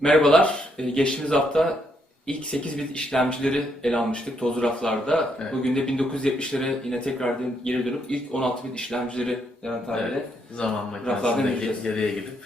Merhabalar. Ee, Geçtiğimiz hafta ilk 8 bit işlemcileri ele almıştık toz raflarda. Evet. Bugün de 1970'lere yine tekrar geri dönüp ilk 16 bit işlemcileri Levent abiyle. Evet, zaman ge- geriye gidip.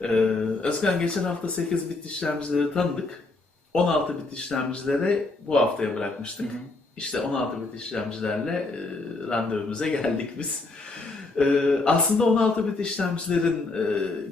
Ee, Özkan geçen hafta 8 bit işlemcileri tanıdık. 16 bit işlemcilere bu haftaya bırakmıştık. Hı hı. İşte 16 bit işlemcilerle e, randevumuza geldik biz. Ee, aslında 16 bit işlemcilerin e,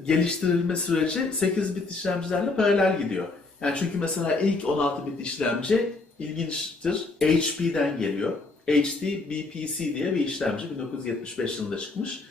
geliştirilme süreci 8 bit işlemcilerle paralel gidiyor. Yani çünkü mesela ilk 16 bit işlemci ilginçtir. HP'den geliyor. HD BPC diye bir işlemci 1975 yılında çıkmış.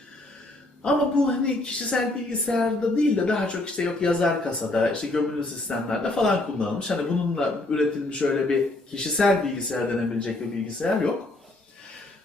Ama bu hani kişisel bilgisayarda değil de daha çok işte yok yazar kasada, işte gömülü sistemlerde falan kullanılmış. Hani bununla üretilmiş öyle bir kişisel bilgisayar denebilecek bir bilgisayar yok.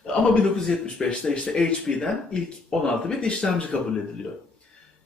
Ama 1975'te işte HP'den ilk 16 bit işlemci kabul ediliyor.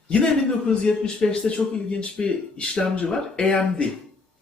Yine 1975'te çok ilginç bir işlemci var. AMD.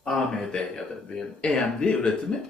AMD ya da diyelim AMD üretimi.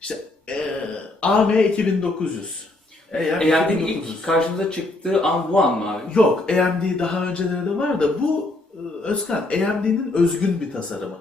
İşte eee AM 2900. AM AMD'nin 2900. ilk karşımıza çıktığı an bu an mı abi? Yok, AMD daha önceleri de var da bu e, Özkan AMD'nin özgün bir tasarımı.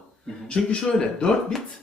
Çünkü şöyle 4 bit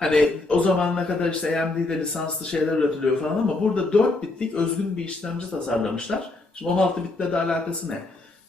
hani o zamana kadar işte AMD'de lisanslı şeyler üretiliyor falan ama burada 4 bitlik özgün bir işlemci tasarlamışlar. Şimdi 16 bitle de alakası ne?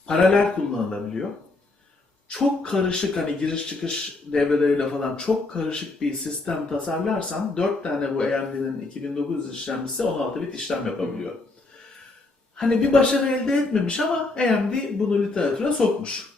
Paralel kullanılabiliyor. Çok karışık hani giriş çıkış devreleriyle falan çok karışık bir sistem tasarlarsan 4 tane bu AMD'nin 2900 işlemcisi 16 bit işlem yapabiliyor. Hani bir başarı elde etmemiş ama AMD bunu literatüre sokmuş.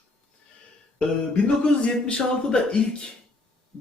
Ee, 1976'da ilk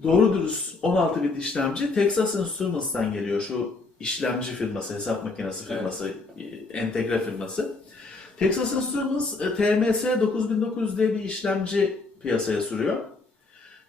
doğru dürüst 16 bit işlemci Texas Instruments'tan geliyor. Şu işlemci firması, hesap makinesi firması, e, entegre firması. Texas Instruments TMS 9900 diye bir işlemci piyasaya sürüyor.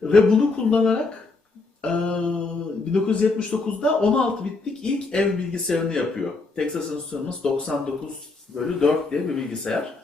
Ve bunu kullanarak e, 1979'da 16 bitlik ilk ev bilgisayarını yapıyor. Texas Instruments 99 bölü 4 diye bir bilgisayar.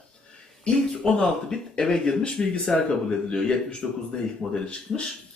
İlk 16 bit eve girmiş bilgisayar kabul ediliyor. 79'da ilk modeli çıkmış.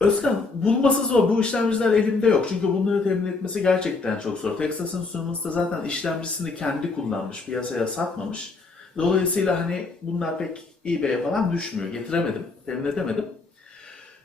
Özkan bulması zor. Bu işlemciler elimde yok. Çünkü bunları temin etmesi gerçekten çok zor. Texas Instruments da zaten işlemcisini kendi kullanmış. Piyasaya satmamış. Dolayısıyla hani bunlar pek eBay'e falan düşmüyor. Getiremedim. Temin edemedim.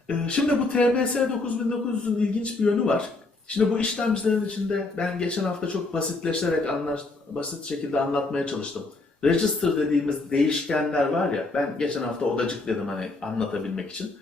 Ee, Şimdi bu TMS 9900'ün ilginç bir yönü var. Şimdi bu işlemcilerin içinde ben geçen hafta çok basitleştirerek anlar, basit şekilde anlatmaya çalıştım. Register dediğimiz değişkenler var ya, ben geçen hafta odacık dedim hani anlatabilmek için.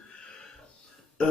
Ee,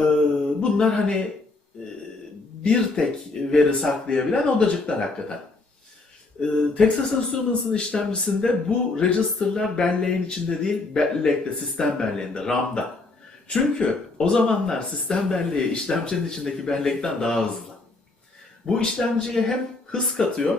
bunlar hani e, bir tek veri saklayabilen odacıklar hakikaten. Ee, Texas Instruments'ın işlemcisinde bu register'lar belleğin içinde değil, bellekte, sistem belleğinde, RAM'da. Çünkü o zamanlar sistem belleği işlemcinin içindeki bellekten daha hızlı. Bu işlemciye hem hız katıyor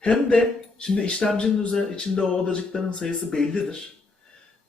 hem de şimdi işlemcinin içinde o odacıkların sayısı bellidir.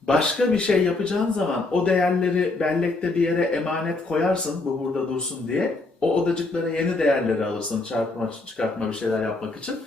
Başka bir şey yapacağın zaman o değerleri bellekte bir yere emanet koyarsın bu burada dursun diye. O odacıklara yeni değerleri alırsın çarpma, çıkartma bir şeyler yapmak için.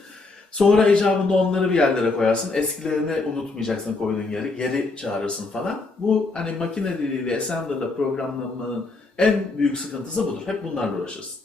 Sonra icabında onları bir yerlere koyarsın. Eskilerini unutmayacaksın koyduğun yeri. Geri çağırırsın falan. Bu hani makine diliyle assembler'da programlamanın en büyük sıkıntısı budur. Hep bunlarla uğraşırsın.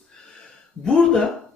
Burada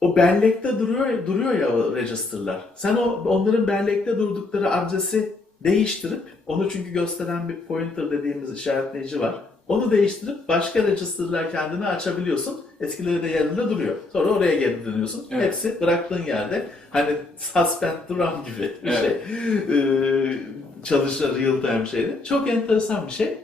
o bellekte duruyor duruyor ya o register'lar. Sen o onların bellekte durdukları adresi değiştirip onu çünkü gösteren bir pointer dediğimiz işaretleyici var. Onu değiştirip başka register'lar kendine açabiliyorsun. Eskileri de yerinde duruyor. Sonra oraya geri dönüyorsun. Evet. Hepsi bıraktığın yerde hani suspend duran gibi bir Evet. şey. Ee, çalışan real time şeydi. Çok enteresan bir şey.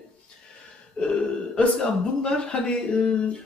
Ee, Özkan bunlar hani e,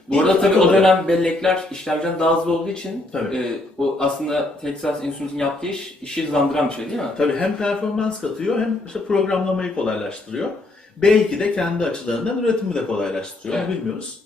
Bu arada tabii o dönem bellekler işlemciden daha hızlı olduğu için Tabii. e, bu aslında Texas Instruments'ın yaptığı iş işi hızlandıran bir şey değil mi? Tabii hem performans katıyor hem işte programlamayı kolaylaştırıyor. Belki de kendi açılarından üretimi de kolaylaştırıyor. Evet. bilmiyoruz.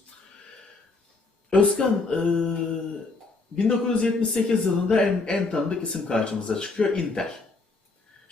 Özkan, e, 1978 yılında en, en tanıdık isim karşımıza çıkıyor Intel.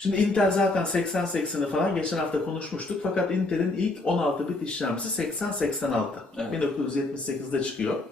Şimdi Intel zaten 80-80'i falan geçen hafta konuşmuştuk. Fakat Intel'in ilk 16 bit işlemcisi 8086. Evet. 1978'de çıkıyor.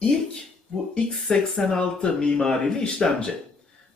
İlk bu x86 mimarili işlemci.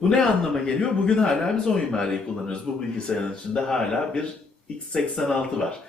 Bu ne anlama geliyor? Bugün hala biz o mimariyi kullanıyoruz. Bu bilgisayarın içinde hala bir x86 var.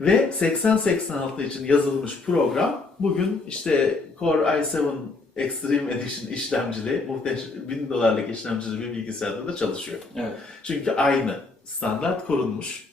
Ve 8086 için yazılmış program bugün işte Core i7 Extreme Edition işlemcili, muhteşem 1000 dolarlık işlemcili bir bilgisayarda da çalışıyor. Evet. Çünkü aynı standart korunmuş.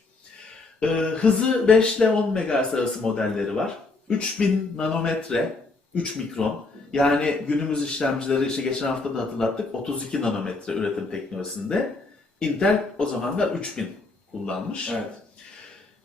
Ee, hızı 5 ile 10 MHz arası modelleri var. 3000 nanometre, 3 mikron. Yani günümüz işlemcileri işte geçen hafta da hatırlattık 32 nanometre üretim teknolojisinde. Intel o zamanlar 3000 kullanmış. Evet.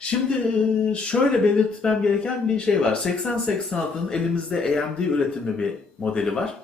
Şimdi şöyle belirtmem gereken bir şey var. 8086'nın elimizde AMD üretimi bir modeli var.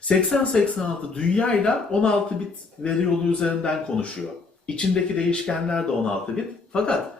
8086 dünyayla 16 bit veri yolu üzerinden konuşuyor. İçindeki değişkenler de 16 bit. Fakat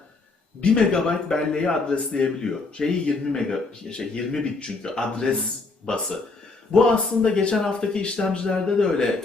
1 MB belleği adresleyebiliyor. Şeyi 20 mega şey 20 bit çünkü adres bası. Bu aslında geçen haftaki işlemcilerde de öyle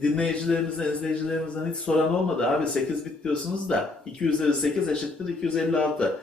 dinleyicilerimizden, izleyicilerimizden hiç soran olmadı. Abi 8 bit diyorsunuz da 2 üzeri 8 eşittir 256.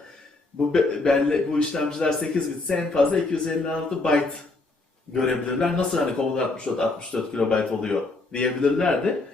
Bu be- belle, bu işlemciler 8 bitse en fazla 256 byte görebilirler. Nasıl hani Commodore 64 64 kilobayt oluyor diyebilirlerdi.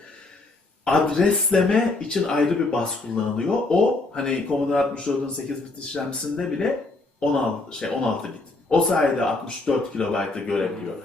Adresleme için ayrı bir bas kullanılıyor. O hani Commodore 64'ün 8 bit işlemcisinde bile 16 şey 16 bit. O sayede 64 kilobaytı görebiliyor.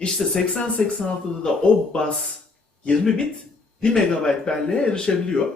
İşte 80-86'da da o bas 20 bit 1 megabayt belleğe erişebiliyor.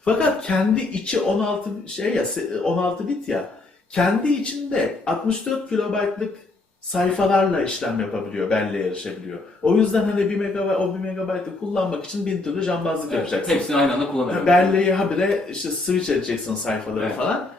Fakat kendi içi 16 şey ya 16 bit ya kendi içinde 64 kilobaytlık sayfalarla işlem yapabiliyor, belleğe erişebiliyor. O yüzden hani 1 megabayt, o 1 megabaytı kullanmak için bin türlü jambazlık evet. yapacaksın. Hepsini aynı anda kullanıyorum. Belleği habire işte switch edeceksin sayfaları Evet. falan.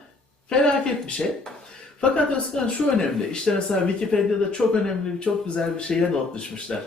Felaket bir şey. Fakat Özkan şu önemli. İşte mesela Wikipedia'da çok önemli, çok güzel bir şeye not düşmüşler.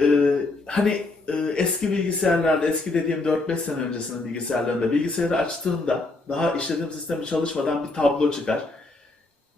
Ee, hani e, eski bilgisayarlarda, eski dediğim 4-5 sene öncesinin bilgisayarlarında bilgisayarı açtığında daha işletim sistemi çalışmadan bir tablo çıkar.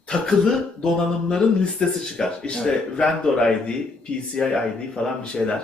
Takılı donanımların listesi çıkar. İşte vendor ID, PCI ID falan bir şeyler.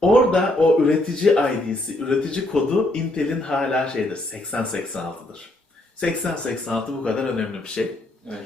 Orada o üretici ID'si, üretici kodu Intel'in hala şeydir, 8086'dır. 8086 bu kadar önemli bir şey. Evet.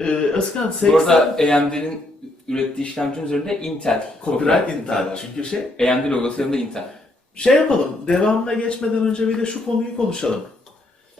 Ee, Özkan 80 Bu arada AMD'nin ürettiği işlemcinin üzerinde Intel. copyright Intel çünkü şey. AMD logosu yanında Intel. Şey yapalım, devamına geçmeden önce bir de şu konuyu konuşalım.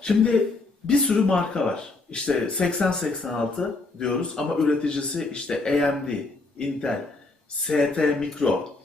Şimdi bir sürü marka var. İşte 8086 diyoruz ama üreticisi işte AMD, Intel, ST Micro,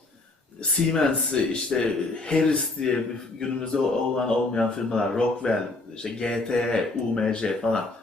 Siemens, işte Harris diye bir günümüzde olan olmayan firmalar, Rockwell, işte GTE, UMC falan.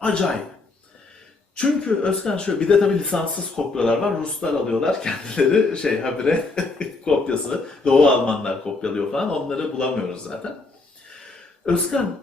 Acayip. Çünkü Özkan şöyle bir de tabii lisanssız kopyalar var. Ruslar alıyorlar kendileri şey habire kopyası. Doğu Almanlar kopyalıyor falan. Onları bulamıyoruz zaten. Özkan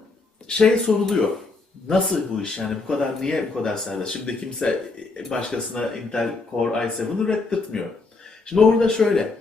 şey soruluyor. Nasıl bu iş yani bu kadar niye bu kadar serbest? Şimdi kimse başkasına Intel Core i7 ürettirtmiyor. Şimdi orada şöyle.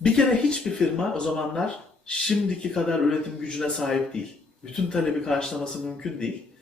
Bir kere hiçbir firma o zamanlar şimdiki kadar üretim gücüne sahip değil. Bütün talebi karşılaması mümkün değil.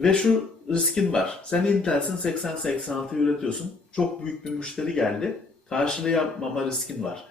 Ve şu riskin var. Sen Intel'sin 80-86 üretiyorsun. Çok büyük bir müşteri geldi. Karşılayamama riskin var.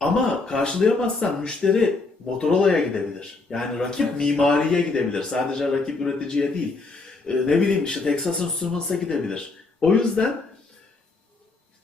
Ama karşılayamazsan müşteri Motorola'ya gidebilir. Yani rakip mimariye gidebilir. Sadece rakip üreticiye değil. Ee, ne bileyim işte Texas Instruments'a gidebilir. O yüzden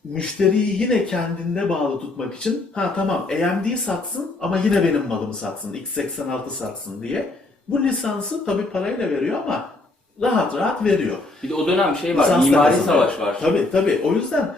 müşteriyi yine kendinde bağlı tutmak için ha tamam AMD satsın ama yine benim malımı satsın. X86 satsın diye. Bu lisansı tabii parayla veriyor ama rahat rahat veriyor. Bir de o dönem şey var, Lisans mimari savaş var. Tabii tabii. O yüzden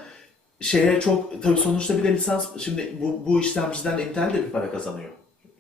şeye çok tabii sonuçta bir de lisans şimdi bu, bu işlemciden Intel de bir para kazanıyor.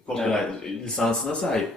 Copyright lisansına sahip.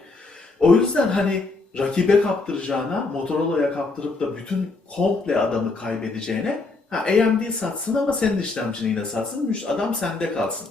O yüzden hani rakibe kaptıracağına Motorola'ya kaptırıp da bütün komple adamı kaybedeceğine ha AMD satsın ama senin işlemcini yine satsın. Adam sende kalsın.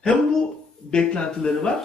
Hem bu beklentileri var.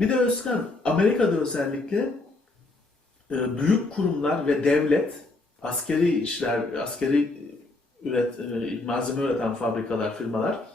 Bir de Özkan Amerika'da özellikle büyük kurumlar ve devlet askeri işler, askeri üret, e, malzeme üreten fabrikalar, firmalar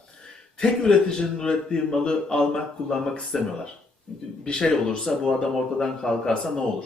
tek üreticinin ürettiği malı almak, kullanmak istemiyorlar. Bir şey olursa bu adam ortadan kalkarsa ne olur?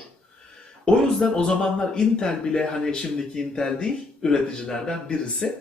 O yüzden o zamanlar Intel bile hani şimdiki Intel değil üreticilerden birisi.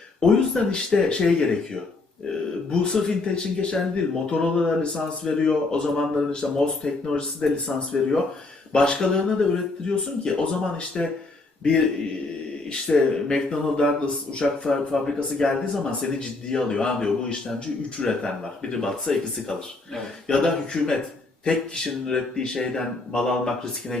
O yüzden işte şey gerekiyor. E, Bu sırf Intel için geçerli değil. Motorola da lisans veriyor. O zamanların işte MOS teknolojisi de lisans veriyor. Başkalarına da ürettiriyorsun ki o zaman işte bir e, işte McDonnell Douglas uçak fa- fabrikası geldiği zaman seni ciddiye alıyor. Ha diyor bu işlemci 3 üreten var. Biri batsa ikisi kalır. Evet. Ya da hükümet tek kişinin ürettiği şeyden mal almak riskine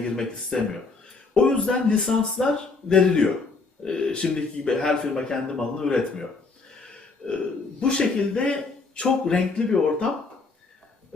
girmek istemiyor. O yüzden lisanslar veriliyor. Ee, Şimdiki gibi her firma kendi malını üretmiyor. Ee, Bu şekilde çok renkli bir ortam.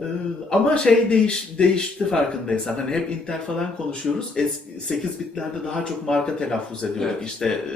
Ee, ama şey değiş, değişti farkındaysan. Hani hep Intel falan konuşuyoruz. Es- 8 bitlerde daha çok marka telaffuz ediyorduk. Evet. İşte e,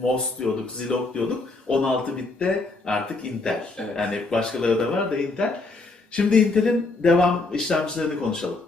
MOS diyorduk, Zilog diyorduk. 16 bitte artık Intel. Evet. Yani başkaları da var da Intel. Şimdi Intel'in devam işlemcilerini konuşalım.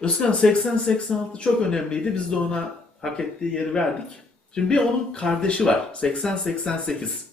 Özkan 8086 çok önemliydi. Biz de ona hak ettiği yeri verdik. Şimdi bir onun kardeşi var. 8088.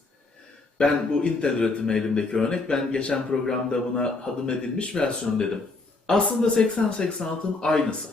Ben bu Intel üretimi elimdeki örnek. Ben geçen programda buna adım edilmiş versiyon dedim. Aslında 8086'ın aynısı.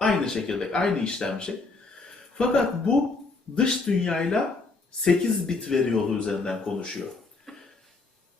Aynı çekirdek, aynı işlemci. Fakat bu dış dünyayla 8 bit veri yolu üzerinden konuşuyor.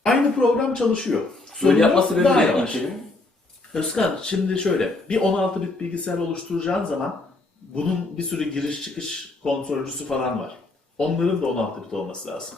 Aynı program çalışıyor. Böyle Sorunu yapma sebebi daha yavaş. Özkan şimdi şöyle bir 16 bit bilgisayar oluşturacağın zaman bunun bir sürü giriş çıkış kontrolcüsü falan var. Onların da 16 bit olması lazım.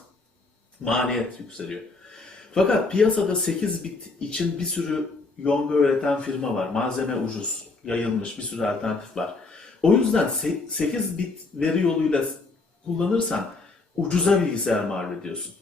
Maliyet yükseliyor. Fakat piyasada 8 bit için bir sürü yonga üreten firma var. Malzeme ucuz, yayılmış bir sürü alternatif var. O yüzden 8 bit veri yoluyla kullanırsan ucuza bilgisayar mal ediyorsun.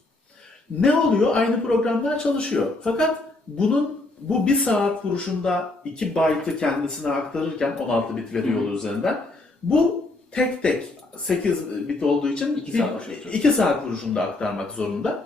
Ne oluyor? Aynı programlar çalışıyor. Fakat bunun bu bir saat vuruşunda 2 byte'ı kendisine aktarırken 16 bit veri yolu üzerinden bu tek tek 8 bit olduğu için İki saat vuruşu. 2 saat vuruşunda aktarmak zorunda.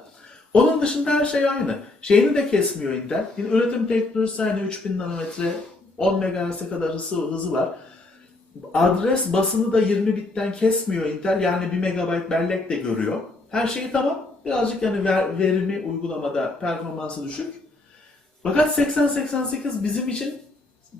Onun dışında her şey aynı. Şeyini de kesmiyor Intel. Yine üretim teknolojisi aynı 3000 nanometre 10 MHz'e kadar hızı, hızı var. Adres basını da 20 bitten kesmiyor Intel. Yani 1 MB bellek de görüyor. Her şey tamam. Birazcık yani ver- verimi uygulamada performansı düşük. Fakat 80-88 bizim için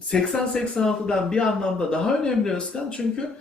80-86'dan bir anlamda daha önemli Özkan. Çünkü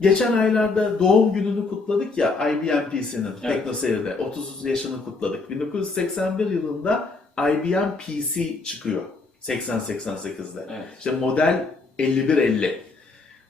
geçen aylarda doğum gününü kutladık ya IBM PC'nin Evet. TeknoSeyir'de. 30 yaşını kutladık. 1981 yılında IBM PC çıkıyor. 80-88'de. Evet. İşte model 5150.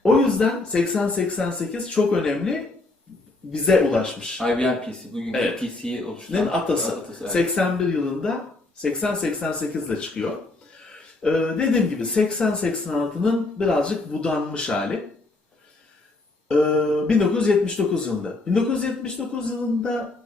O yüzden 80-88 çok önemli bize ulaşmış. IBM PC, bugünkü Evet. PC'yi oluşturan Nin atası. evet. 81 yılında 80-88 ile çıkıyor. Ee, dediğim gibi 80-86'nın birazcık budanmış hali. Ee, 1979 yılında. 1979 yılında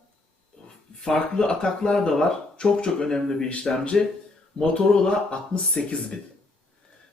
farklı ataklar da var. Çok çok önemli bir işlemci. Motorola 68000.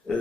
Ee,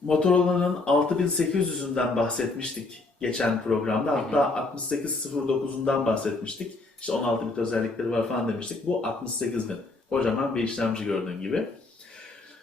Motorola'nın 6800'ünden bahsetmiştik geçen programda. Hatta 6809'undan bahsetmiştik. İşte 16 bit özellikleri var falan demiştik. Bu 68000. Kocaman bir işlemci gördüğün gibi.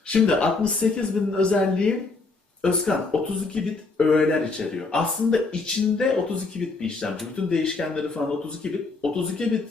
Şimdi 68000'in özelliği Özkan 32 bit öğeler içeriyor. Aslında içinde 32 bit bir işlemci. Bütün değişkenleri falan 32 bit. 32 bit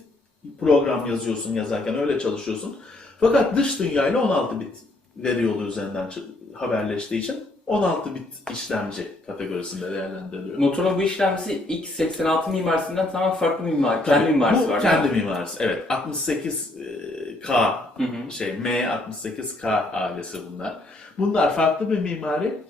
program yazıyorsun yazarken öyle çalışıyorsun. Fakat dış dünyayla 16 bit veri yolu üzerinden haberleştiği için 16 bit işlemci kategorisinde değerlendiriliyor. Motorola bu işlemcisi X86 mimarisinden tamamen farklı bir mimari. Kendi mimarisi Bu var. kendi mimarisi. Evet. 68K Hı hı. şey M68K ailesi bunlar. Bunlar farklı bir mimari.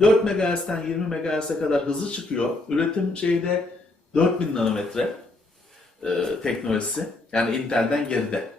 4 MHz'den 20 MHz'e kadar hızı çıkıyor. Üretim şeyde 4000 nanometre e, teknolojisi. Yani Intel'den geride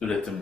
üretim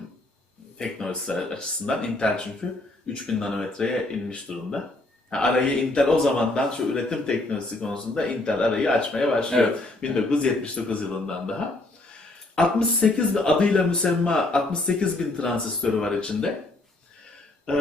teknolojisi açısından. Intel çünkü 3000 nanometreye inmiş durumda. Ha, arayı Intel o zamandan şu üretim teknolojisi konusunda Intel arayı açmaya başlıyor. Evet. 1979 yılından daha. 68 bir adıyla müsemma 68 bin transistörü var içinde. Ee,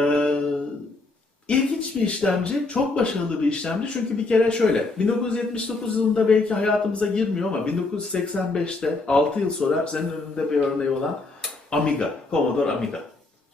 ilginç bir işlemci, çok başarılı bir işlemci. Çünkü bir kere şöyle, 1979 yılında belki hayatımıza girmiyor ama 1985'te 6 yıl sonra senin önünde bir örneği olan Amiga, Commodore Amiga.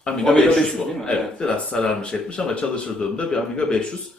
Amiga, Amiga 500, 500 bu. değil mi? Evet, Evet. biraz sararmış etmiş ama çalışır durumda bir Amiga 500.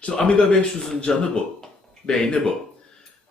Şimdi Amiga 500'ün canı bu, beyni bu.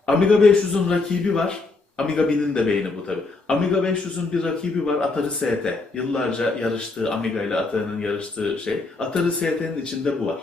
Amiga 500'ün rakibi var. Amiga 1000'in de beyni bu tabi. Amiga 500'ün bir rakibi var Atari ST. Yıllarca yarıştığı Amiga ile Atari'nin yarıştığı şey. Atari ST'nin içinde bu var.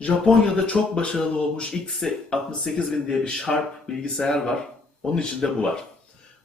Japonya'da çok başarılı olmuş X68000 diye bir Sharp bilgisayar var. Onun içinde bu var.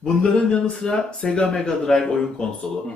Bunların yanı sıra Sega Mega Drive oyun konsolu.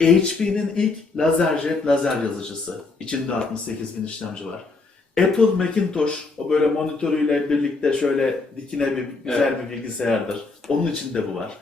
HP'nin ilk LaserJet lazer yazıcısı. İçinde 68000 işlemci var. Apple Macintosh o böyle monitörüyle birlikte şöyle dikine bir güzel bir bilgisayardır. Onun içinde bu var.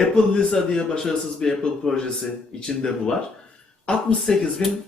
Apple Lisa diye başarısız bir Apple projesi içinde bu var. 68000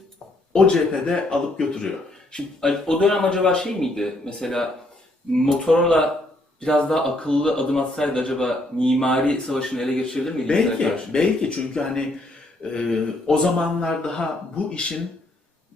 o cephede alıp götürüyor. Şimdi o dönem acaba şey miydi? Mesela Motorola biraz daha akıllı adım atsaydı acaba mimari savaşını ele geçirebilir miydi Belki, belki çünkü hani e, o zamanlar daha bu işin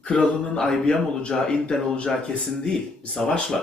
kralının IBM olacağı, Intel olacağı kesin değil. Bir savaş var.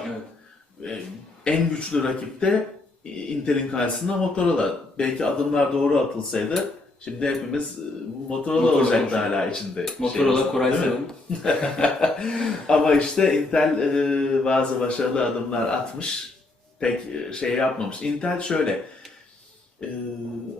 Evet. E, en güçlü rakip de e, Intel'in karşısında Motorola. Belki adımlar doğru atılsaydı şimdi hepimiz e, Motorola, Motorola olacaktı olacak. hala içinde. Motorola, şeyimiz, Koray? Seven. Ama işte Intel e, bazı başarılı adımlar atmış. Pek şey yapmamış. Intel şöyle. E,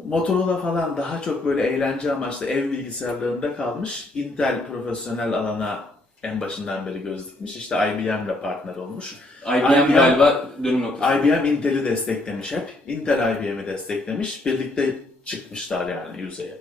Motorola falan daha çok böyle eğlence amaçlı ev bilgisayarlarında kalmış. Intel profesyonel alana en başından beri göz dikmiş. İşte IBM'le partner olmuş. IBM, IBM galiba dönüm noktası. IBM Intel'i desteklemiş hep. Intel IBM'i desteklemiş. Birlikte çıkmışlar yani yüzeye.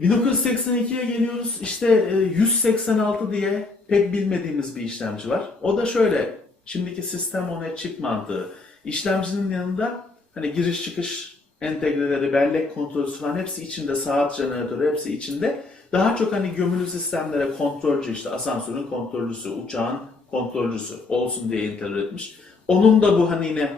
1982'ye geliyoruz. İşte e, 186 diye pek bilmediğimiz bir işlemci var. O da şöyle. Şimdiki sistem on chip mantığı. İşlemcinin yanında hani giriş çıkış entegreleri, bellek kontrolcüsü falan hepsi içinde. Saat jeneratörü hepsi içinde. Daha çok hani gömülü sistemlere kontrolcü işte asansörün kontrolcüsü, uçağın kontrolcüsü olsun diye Intel üretmiş. Onun da bu hani yine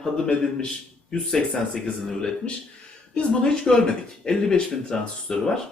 hadım edilmiş 188'ini üretmiş. Biz bunu hiç görmedik. 55 bin transistörü var.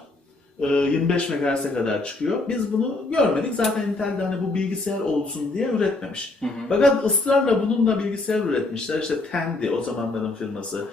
Ee, 25 MHz'e kadar çıkıyor. Biz bunu görmedik. Zaten Intel de hani bu bilgisayar olsun diye üretmemiş. Hı hı. Fakat ısrarla bununla bilgisayar üretmişler. İşte Tandy o zamanların firması.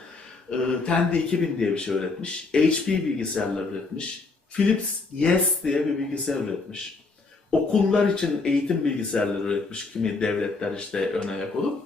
Ee, Tandy 2000 diye bir şey üretmiş. HP bilgisayarlar üretmiş. Philips Yes diye bir bilgisayar üretmiş. Okullar için eğitim bilgisayarları üretmiş kimi devletler işte ön ayak olup.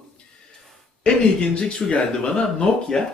En ilginci şu geldi bana Nokia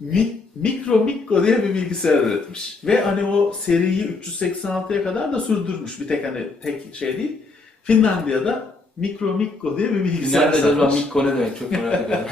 Mi- Micro Mikro diye bir bilgisayar üretmiş. Ve hani o seriyi 386'ya kadar da sürdürmüş. Bir tek hani tek şey değil. Finlandiya'da Mikro diye bir bilgisayar Nerede acaba satmış. Mikko ne demek çok merak ediyorum.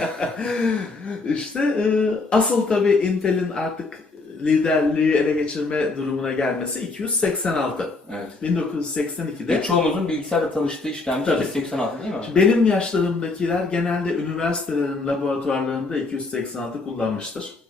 İşte e, asıl tabii Intel'in artık liderliği ele geçirme durumuna gelmesi 286. evet. 1982'de Ve çoğumuzun bilgisayarla tanıştığı işlemci Tabii. 286 değil mi? benim yaşlarımdakiler genelde üniversitelerin laboratuvarlarında 286 kullanmıştır.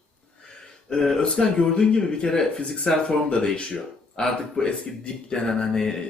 Ee, Özkan gördüğün gibi bir kere fiziksel form da değişiyor. Artık bu eski dip denen hani e,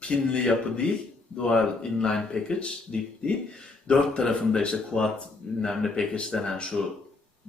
pinli yapı değil, dual inline package, dip değil. Dört tarafında işte quad bilmem ne package denen şu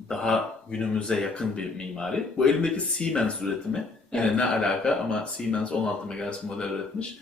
daha günümüze yakın bir mimari. Bu elimdeki Siemens üretimi. Yine Evet. ne alaka ama Siemens 16 MHz model üretmiş.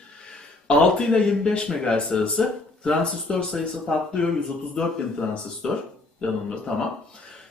6 ile 25 MHz arası transistör sayısı patlıyor. 134 bin transistör. Yanılmıyor tamam.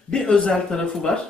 Bir özel tarafı var.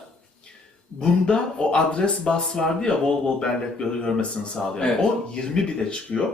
Bunda o adres bus vardı ya bol bol bellek gör- görmesini sağlayan. Evet. O 20 bite çıkıyor.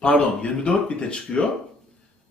Pardon 24 bite çıkıyor.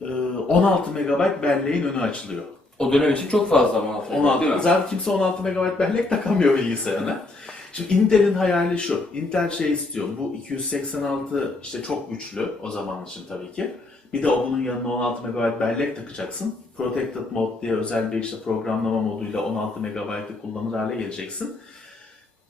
Ee, 16 MB belleğin önü açılıyor. O dönem için çok fazla ama değil 16, mi? zaten kimse 16 MB bellek takamıyor bilgisayarına. Şimdi Intel'in hayali şu. Intel şey istiyor. Bu 286 işte çok güçlü o zaman için tabii ki. Bir de bunun yanına 16 MB bellek takacaksın. Protected Mode diye özel bir işte programlama moduyla 16 MB'ı kullanır hale geleceksin.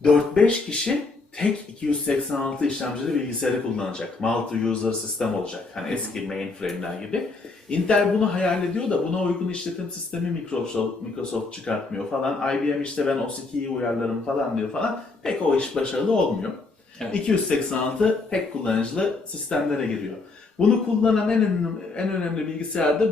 4-5 kişi tek 286 işlemcili bilgisayarı kullanacak. Multi-user sistem olacak. Hani eski mainframe'ler gibi. Intel bunu hayal ediyor da buna uygun işletim sistemi Microsoft, Microsoft çıkartmıyor falan. IBM işte ben OS2'yi uyarlarım falan diyor falan. Pek o iş başarılı olmuyor. Evet. 286 tek kullanıcılı sistemlere giriyor. Bunu kullanan en önemli, en önemli bilgisayar da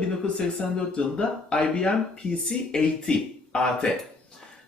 1984 yılında IBM PC-AT. AT.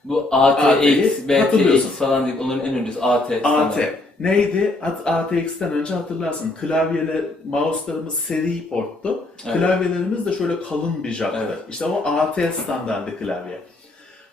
Bu ATX, BTX falan değil. Onların en öncesi AT. AT. Neydi? At- ATX'ten önce hatırlarsın. Klavyeler, mouse'larımız seri porttu. Evet. Klavyelerimiz de şöyle kalın bir jaktı. Evet. İşte o AT standardı klavye.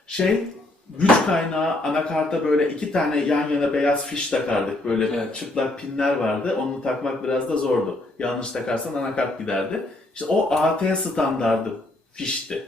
Şey, güç kaynağı anakarta böyle iki tane yan yana beyaz fiş takardık. Böyle Evet. çıplak pinler vardı. Onu takmak biraz da zordu. Yanlış takarsan anakart giderdi. İşte o AT standardı fişti.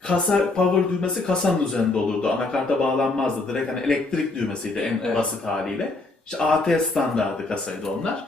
Kasa power düğmesi kasanın üzerinde olurdu. Anakarta bağlanmazdı. Direkt hani elektrik düğmesiydi en Evet. basit haliyle. İşte AT standardı kasaydı onlar.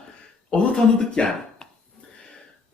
Onu tanıdık yani.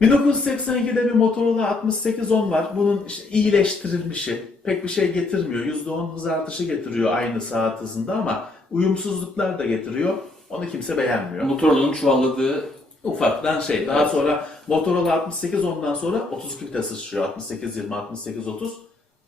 1982'de bir Motorola 6810 var. Bunun işte iyileştirilmişi. Pek bir şey getirmiyor. %10 hız artışı getiriyor aynı saat hızında ama uyumsuzluklar da getiriyor. Onu kimse beğenmiyor. Motorola'nın çuvalladığı Ufaktan şey. Daha Evet. sonra Motorola 68 ondan sonra 32 vites sıçrıyor. 68 20 68 30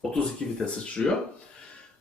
32 vites sıçrıyor.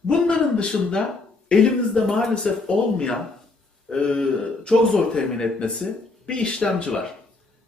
Bunların dışında elimizde maalesef olmayan e, çok zor temin etmesi bir işlemci var.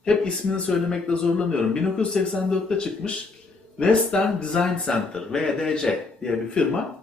Hep ismini söylemekte zorlanıyorum. 1984'te çıkmış Western Design Center, VDC diye bir firma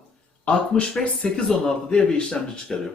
65816 diye bir işlemci çıkarıyor.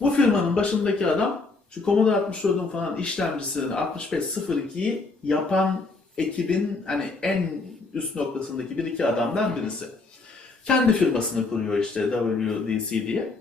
Bu firmanın başındaki adam şu Commodore 64'ün falan işlemcisini 6502'yi yapan ekibin hani en üst noktasındaki bir iki adamdan birisi. Kendi firmasını kuruyor işte WDC diye.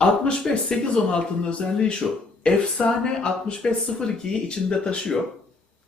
65816'nın özelliği şu. Efsane 6502'yi içinde taşıyor.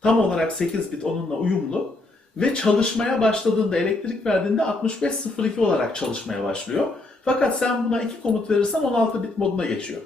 Tam olarak 8 bit onunla uyumlu. Ve çalışmaya başladığında, elektrik verdiğinde 6502 olarak çalışmaya başlıyor. Fakat sen buna iki komut verirsen 16 bit moduna geçiyor.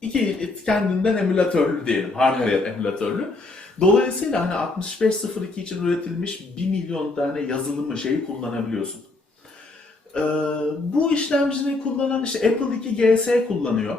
İki kendinden emülatörlü diyelim, hardware emülatörlü. Dolayısıyla hani 6502 için üretilmiş 1 milyon tane yazılımı şeyi kullanabiliyorsun. Ee, bu işlemcini kullanan işte Apple 2 GS kullanıyor.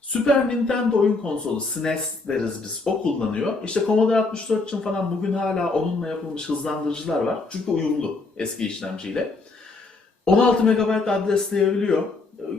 Super Nintendo oyun konsolu SNES deriz biz. O kullanıyor. İşte Commodore 64 için falan bugün hala onunla yapılmış hızlandırıcılar var. Çünkü uyumlu eski işlemciyle. 16 MB adresleyebiliyor.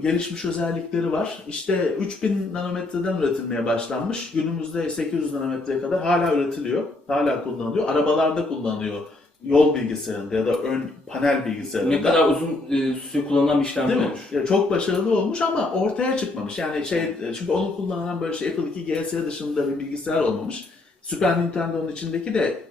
Gelişmiş özellikleri var. İşte 3000 nanometreden üretilmeye başlanmış. Günümüzde 800 nanometreye kadar hala üretiliyor. Hala kullanılıyor. Arabalarda kullanılıyor. Yol bilgisayarında ya da ön panel bilgisayarında. Ne kadar uzun e, süre kullanılan bir işlemci Değil mi? olmuş. Ya çok başarılı olmuş ama ortaya çıkmamış. Yani şey çünkü onu kullanan böyle şey Apple 2 GS dışında bir bilgisayar olmamış. Super Nintendo'nun içindeki de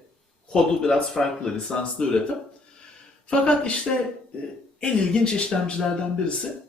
kodu biraz farklı, lisanslı üretim. Fakat işte e, en ilginç işlemcilerden birisi.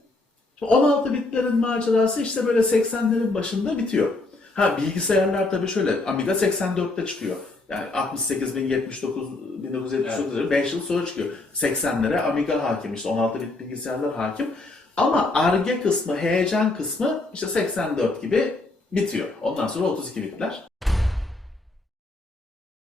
16 bitlerin macerası işte böyle 80'lerin başında bitiyor. Ha bilgisayarlar tabii şöyle Amiga 84'te çıkıyor. Yani 68079 1979 5 yıl sonra çıkıyor. 80'lere Amiga hakim işte 16 bit bilgisayarlar hakim. Ama arge kısmı, heyecan kısmı işte 84 gibi bitiyor. Ondan sonra 32 bitler.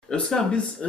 Özkan biz e,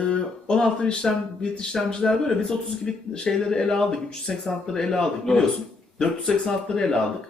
16 işlem, bit işlemciler böyle biz 32 bit şeyleri ele aldık. 386'ları ele aldık Doğru. biliyorsun. 486'ları ele aldık.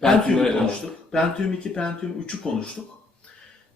Pentium'u konuştuk. Pentium 2, Pentium 3'ü konuştuk.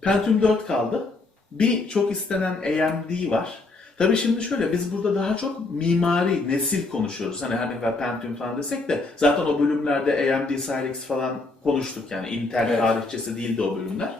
Pentium 4 kaldı. Bir çok istenen AMD var. Tabii şimdi şöyle biz burada daha çok mimari, nesil konuşuyoruz. Hani her ne kadar Pentium falan desek de zaten o bölümlerde AMD Cylix falan konuştuk yani Intel Evet. tarihçesi değildi o bölümler.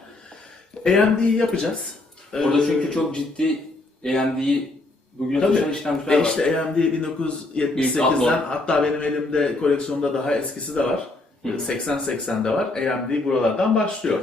AMD'yi yapacağız. Orada Ee, çünkü çok ciddi AMD'yi bugüne Tabii. işlemciler E var. işte AMD İlk 1978'den Athlon. hatta benim elimde koleksiyonda daha eskisi de var. Hı. 80-80'de var. AMD buralardan başlıyor.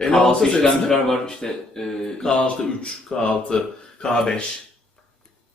K6 Elevate serisinde işlemciler var işte. E, K6, 3, K6, K5.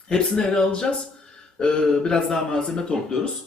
Hepsini ele alacağız. Ee, biraz daha malzeme topluyoruz.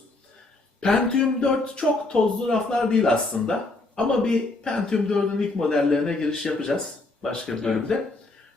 Pentium 4 çok tozlu raflar değil aslında. Ama bir Pentium 4'ün ilk modellerine giriş yapacağız başka bir bölümde.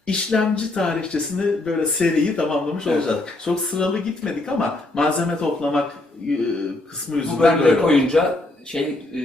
İşlemci tarihçesini böyle seriyi tamamlamış Evet. olacağız. Çok sıralı gitmedik ama malzeme toplamak e, kısmı bu yüzünden bölümleri böyle. koyunca şey e,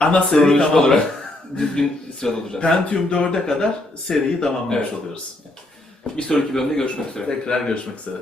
Ana seri kronolojik olarak düzgün sırada olacak. Pentium 4'e kadar seriyi tamamlamış Evet. oluyoruz. Bir sonraki bölümde görüşmek üzere. Tekrar görüşmek üzere.